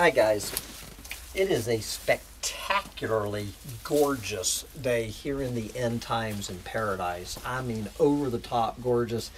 Hi guys. It is a spectacularly gorgeous day here in the end times in paradise. I mean over the top gorgeous.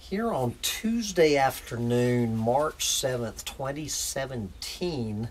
Here on Tuesday afternoon, March 7th, 2017,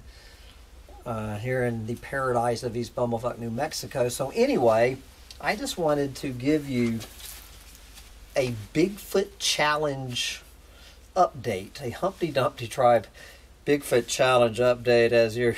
uh, here in the paradise of East Bumblefuck, New Mexico. So anyway, I just wanted to give you a Bigfoot challenge update, a Humpty Dumpty tribe Bigfoot challenge update. As you're,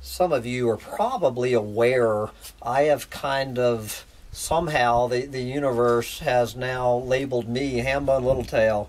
some of you are probably aware, I have kind of somehow the, the universe has now labeled me, Hambone Littletail,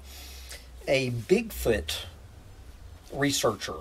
a Bigfoot researcher.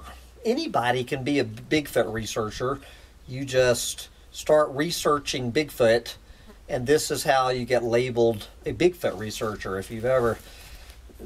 Anybody can be a Bigfoot researcher. You just start researching Bigfoot, and this is how you get labeled a Bigfoot researcher. If you've ever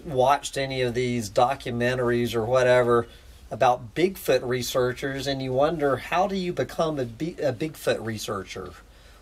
watched any of these documentaries or whatever about Bigfoot researchers and you wonder how do you become a, B- a Bigfoot researcher?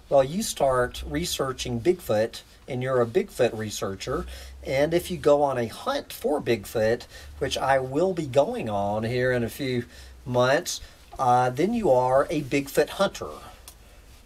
Well, you start researching Bigfoot and you're a Bigfoot researcher. And if you go on a hunt for Bigfoot, which I will be going on here in a few months, uh, then you are a Bigfoot hunter.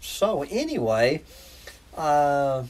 So, anyway, uh,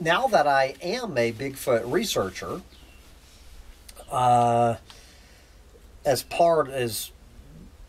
now that I am a Bigfoot researcher, uh, as part as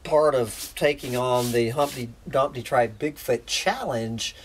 part of taking on the Humpty Dumpty Tribe Bigfoot Challenge,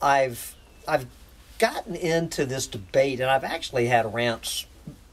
I've I've gotten into this debate, and I've actually had rants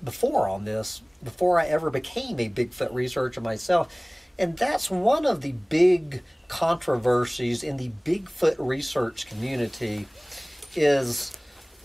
before on this before I ever became a Bigfoot researcher myself. And that's one of the big controversies in the Bigfoot research community is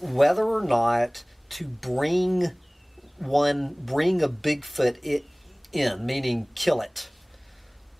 whether or not to bring one bring a Bigfoot in, meaning kill it.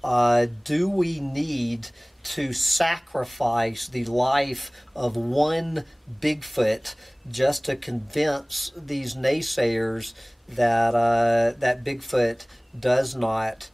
Uh, do we need to sacrifice the life of one Bigfoot just to convince these naysayers that uh, that Bigfoot does not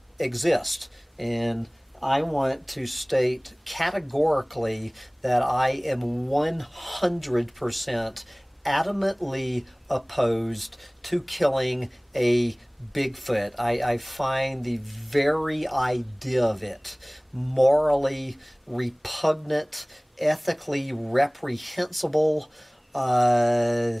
exist? And I want to state categorically that I am 100% adamantly opposed to killing a Bigfoot. I, I find the very idea of it morally repugnant, ethically reprehensible. Uh,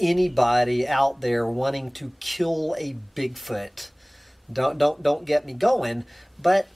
anybody out there wanting to kill a Bigfoot, don't don't don't get me going. But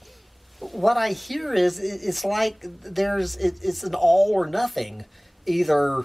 what I hear is it's like there's it's an all or nothing. Either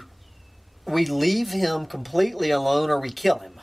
we leave him completely alone or we kill him.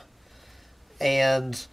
And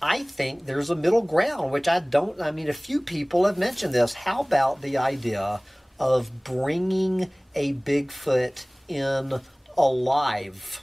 I think there's a middle ground, which I don't, I mean, a few people have mentioned this. How about the idea of bringing a Bigfoot in alive?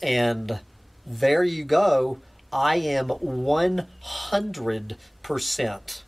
And there you go. I am 100%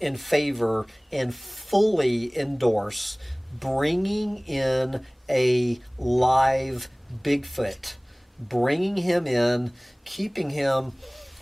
in favor and fully endorse bringing in a live Bigfoot, bringing him in, keeping him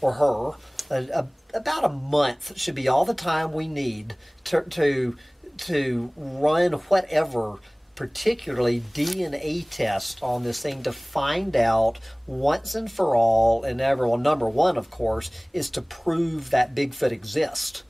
or her a, a, about a month should be all the time we need to to to run whatever particularly DNA test on this thing to find out once and for all and ever. Well, number one, of course, is to prove that Bigfoot exists.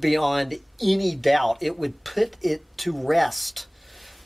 Beyond any doubt, it would put it to rest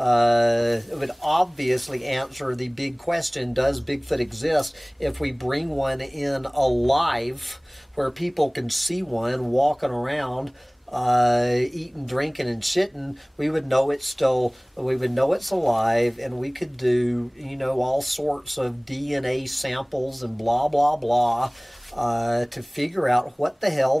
uh, it would obviously answer the big question does Bigfoot exist if we bring one in alive where people can see one walking around uh, eating, drinking, and shitting, we would know it's still, we would know it's alive, and we could do, you know, all sorts of DNA samples and blah, blah, blah. Uh, to figure out what the hell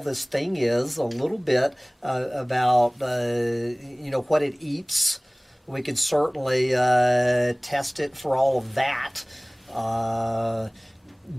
this thing is, a little bit uh, about, uh, you know, what it eats, we could certainly uh, test it for all of that. Uh,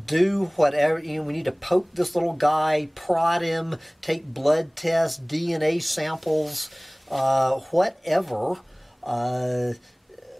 do whatever you know. We need to poke this little guy, prod him, take blood tests, DNA samples, uh, whatever, uh,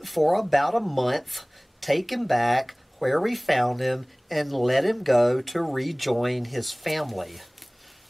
for about a month. Take him back where we found him and let him go to rejoin his family.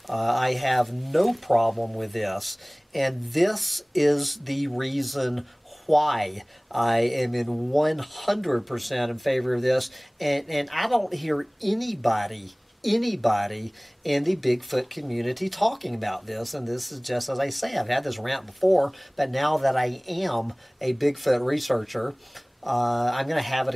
Uh, I have no problem with this. And this is the reason why I am in 100% in favor of this. And, and I don't hear anybody, anybody in the Bigfoot community talking about this. And this is just as I say, I've had this rant before, but now that I am a Bigfoot researcher, uh, I'm going to have it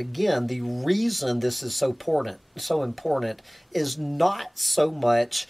again. The reason this is so important, so important, is not so much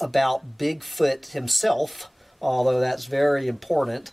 about Bigfoot himself, although that's very important.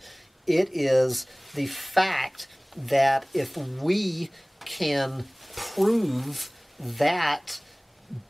It is the fact that if we can prove that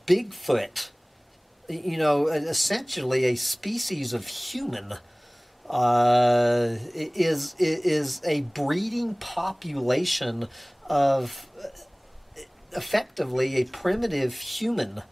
Bigfoot, you know, essentially a species of human, uh, is is a breeding population of effectively a primitive human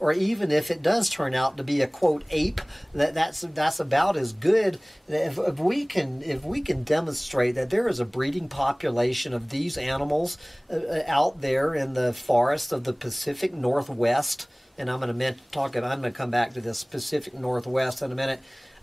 or even if it does turn out to be a quote ape, that that's that's about as good. If, if we can if we can demonstrate that there is a breeding population of these animals uh, uh out there in the forests of the Pacific Northwest, and I'm going to talk. about I'm going to come back to this Pacific Northwest in a minute.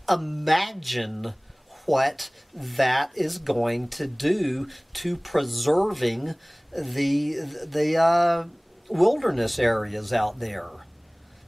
Imagine what that is going to do to preserving the the uh, wilderness areas out there.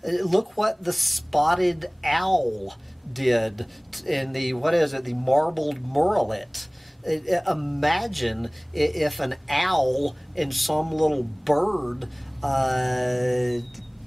Uh, look what the spotted owl did in the what is it the marbled murrelet. Uh, imagine if an owl and some little bird uh,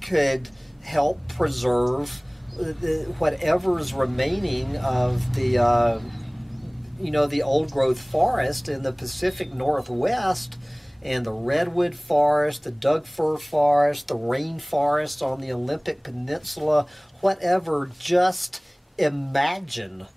could help preserve whatever's remaining of the uh, you know the old growth forest in the Pacific Northwest and the redwood forest, the Doug fir forest, the rainforest on the Olympic Peninsula, whatever, just imagine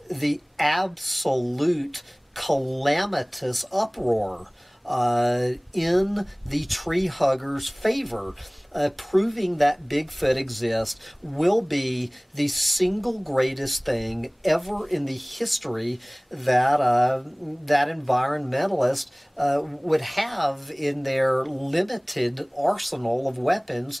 the absolute calamitous uproar uh, in the tree huggers' favor uh, proving that Bigfoot exists will be the single greatest thing ever in the history that uh, that environmentalist uh, would have in their limited arsenal of weapons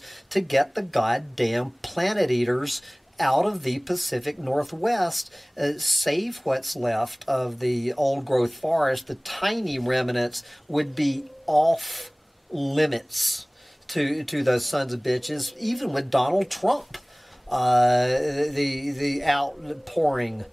to get the goddamn planet eaters out of the Pacific Northwest, uh, save what's left of the old growth forest. The tiny remnants would be off limits to to those sons of bitches, even with Donald Trump. Uh, the the outpouring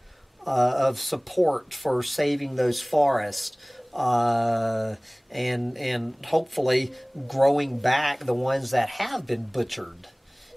uh, of support for saving those forests. Uh, and and hopefully growing back the ones that have been butchered.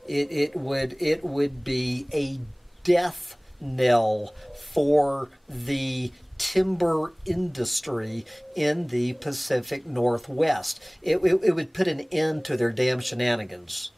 It it would it would be a death knell for the timber industry in the Pacific Northwest. It, it, it, would put an end to their damn shenanigans.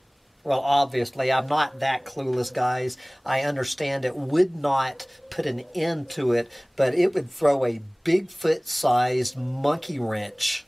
Well, obviously, I'm not that clueless, guys. I understand it would not put an end to it, but it would throw a Bigfoot sized monkey wrench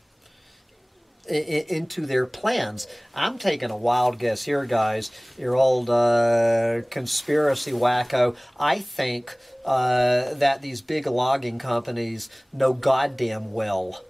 into their plans. I'm taking a wild guess here, guys. Your old uh, conspiracy wacko. I think uh, that these big logging companies know goddamn well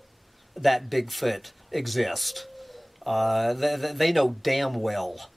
that Bigfoot exists. Uh, they, they know damn well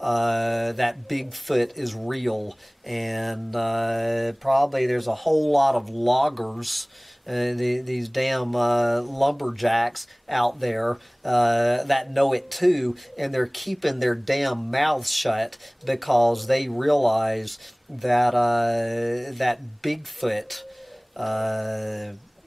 uh, that Bigfoot is real, and uh, probably there's a whole lot of loggers uh, the, these damn uh, lumberjacks out there uh, that know it too, and they're keeping their damn mouths shut because they realize that that Bigfoot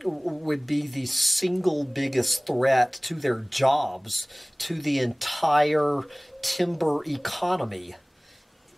would be the single biggest threat to their jobs, to the entire timber economy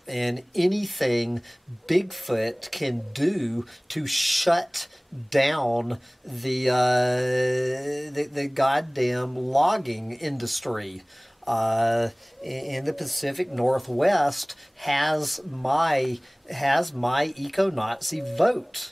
and anything Bigfoot can do to shut down the uh, the, the goddamn logging industry uh, in the Pacific Northwest has my has my eco-Nazi vote.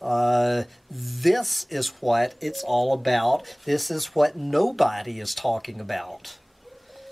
Uh, this is what it's all about. This is what nobody is talking about.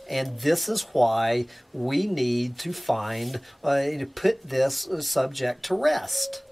And this is why we need to find, uh, to put this subject to rest.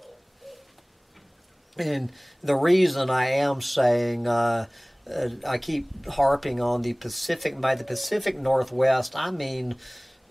And the reason I am saying, uh, uh, I keep harping on the Pacific, by the Pacific Northwest, I mean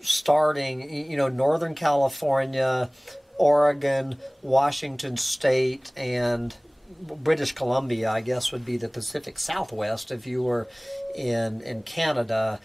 starting, you know, Northern California, Oregon, Washington State, and British Columbia, I guess, would be the Pacific Southwest if you were in, in Canada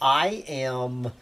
I am,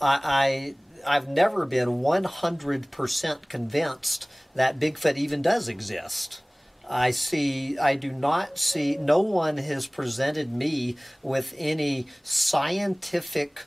I, I I've never been 100% convinced that Bigfoot even does exist. I see, I do not see, no one has presented me with any scientific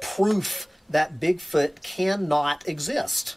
proof that Bigfoot cannot exist.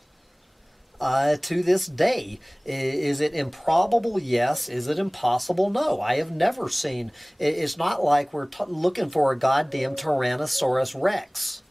Uh, to this day. Is it improbable? Yes. Is it impossible? No. I have never seen. It's not like we're looking for a goddamn Tyrannosaurus Rex.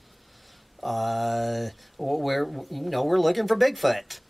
Uh, we're you know we're looking for Bigfoot,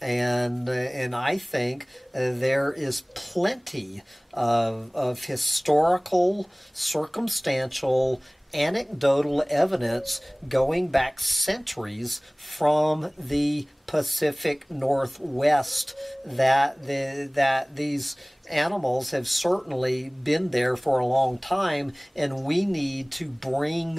and uh, and I think uh, there is plenty of of historical, circumstantial, anecdotal evidence going back centuries from the Pacific Northwest that the that these animals have certainly been there for a long time, and we need to bring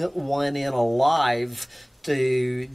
one in alive to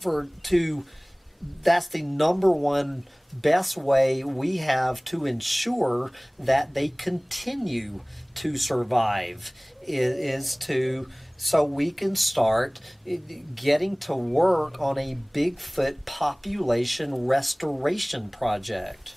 for to that's the number one best way we have to ensure that they continue to survive is, is to so we can start getting to work on a Bigfoot population restoration project.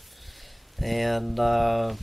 And uh,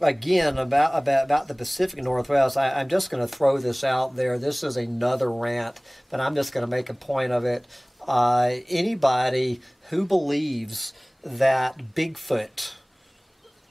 again, about, about, about the Pacific Northwest, I, I'm just going to throw this out there. This is another rant, but I'm just going to make a point of it. Uh, anybody who believes that Bigfoot,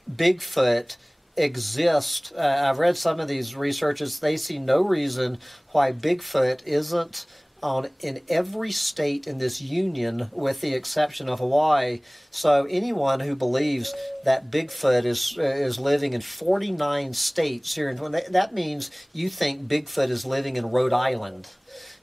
Bigfoot exist. Uh, I've read some of these researches. They see no reason why Bigfoot isn't on in every state in this union, with the exception of Hawaii. So anyone who believes that Bigfoot is uh, is living in 49 states here, and that means you think Bigfoot is living in Rhode Island.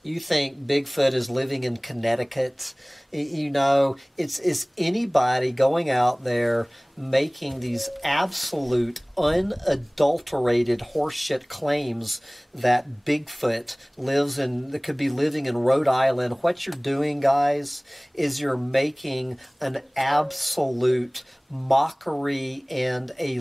You think Bigfoot is living in Connecticut you know, it's it's anybody going out there making these absolute unadulterated horseshit claims that Bigfoot lives in that could be living in Rhode Island. What you're doing, guys, is you're making an absolute mockery and a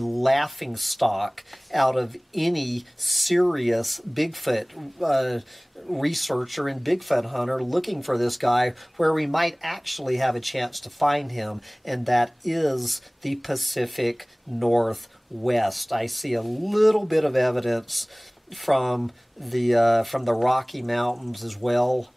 laughing stock out of any serious Bigfoot uh, researcher and Bigfoot hunter looking for this guy where we might actually have a chance to find him, and that is the Pacific Northwest. I see a little bit of evidence from the uh, from the Rocky Mountains as well.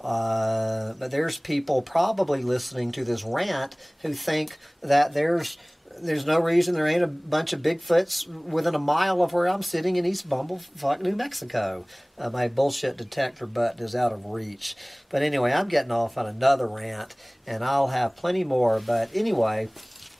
Uh, but there's people probably listening to this rant who think that there's there's no reason there ain't a bunch of Bigfoots within a mile of where I'm sitting in East Bumblefuck, New Mexico. Uh, my bullshit detector button is out of reach. But anyway, I'm getting off on another rant, and I'll have plenty more. But anyway,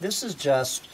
this is just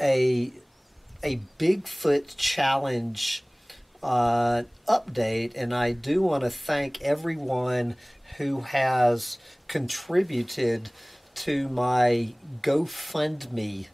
a a Bigfoot challenge uh, update, and I do want to thank everyone who has contributed to my GoFundMe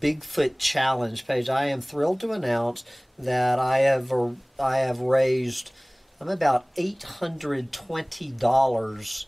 Bigfoot Challenge page. I am thrilled to announce that I have I have raised I'm about eight hundred twenty dollars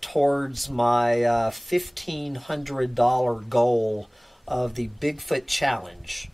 towards my uh, fifteen hundred dollar goal of the Bigfoot Challenge.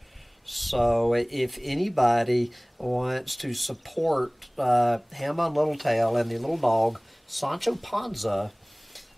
So if anybody wants to support uh, Hambone Littletail and the little dog Sancho Panza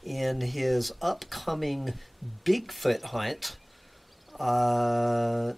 in his upcoming Bigfoot hunt, uh,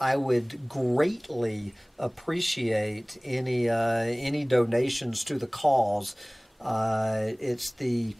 I would greatly appreciate any uh, any donations to the cause. Uh, it's the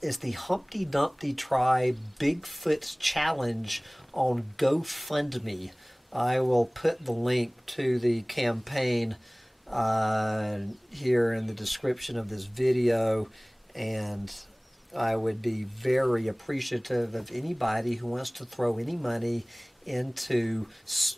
it's the Humpty Dumpty Tribe Bigfoot Challenge on GoFundMe. I will put the link to the campaign uh, here in the description of this video and I would be very appreciative of anybody who wants to throw any money into,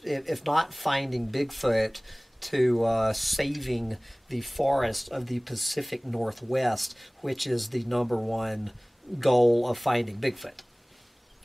if not finding Bigfoot, to uh, saving the forest of the Pacific Northwest, which is the number one goal of finding Bigfoot.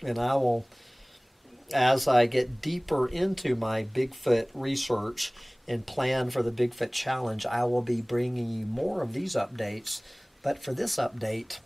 And I will, as I get deeper into my Bigfoot research and plan for the Bigfoot Challenge, I will be bringing you more of these updates. But for this update,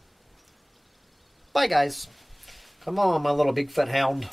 Bye, guys. Come on, my little Bigfoot hound.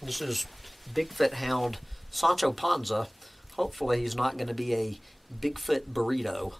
This is Bigfoot hound Sancho Panza Hopefully, he's not going to be a Bigfoot burrito.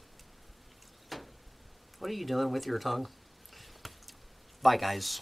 What are you doing with your tongue? Bye, guys.